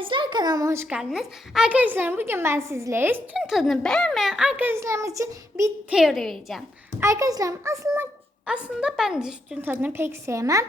arkadaşlar kanalıma hoş geldiniz. Arkadaşlarım bugün ben sizlere sütün tadını beğenmeyen arkadaşlarım için bir teori vereceğim. Arkadaşlarım aslında aslında ben de sütün tadını pek sevmem.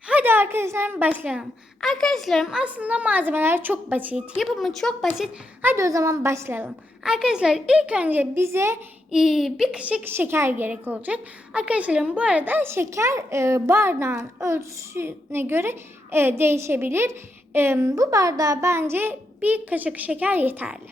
Hadi arkadaşlarım başlayalım. Arkadaşlarım aslında malzemeler çok basit. Yapımı çok basit. Hadi o zaman başlayalım. Arkadaşlar ilk önce bize e, bir kaşık şeker gerek olacak. Arkadaşlarım bu arada şeker e, bardağın ölçüsüne göre e, değişebilir. E, bu bardağa bence bir kaşık şeker yeterli.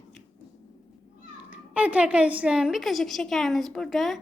Evet arkadaşlarım bir kaşık şekerimiz burada.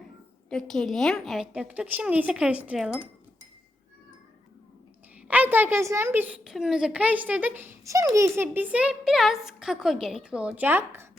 Dökelim. Evet döktük. Şimdi ise karıştıralım. Evet arkadaşlarım bir sütümüzü karıştırdık. Şimdi ise bize biraz kakao gerekli olacak.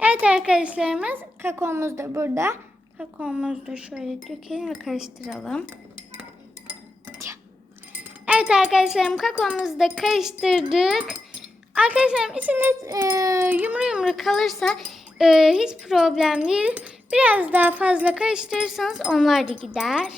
Evet arkadaşlarımız kakaomuz da burada. Kakaomuzu da şöyle dökelim ve karıştıralım. Evet arkadaşlarım kakaomuzu da karıştırdık. Arkadaşlarım içinde e, yumru yumru kalırsa e, hiç problem değil. Biraz daha fazla karıştırırsanız onlar da gider.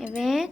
Evet.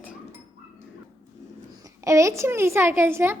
Evet şimdi ise arkadaşlar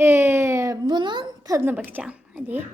e, bunun tadına bakacağım. Hadi.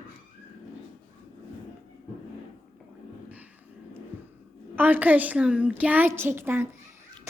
Arkadaşlarım gerçekten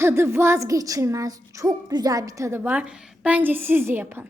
tadı vazgeçilmez. Çok güzel bir tadı var. Bence siz de yapın.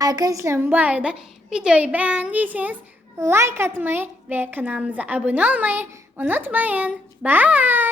Arkadaşlarım bu arada videoyu beğendiyseniz like atmayı ve kanalımıza abone olmayı unutmayın. Bye.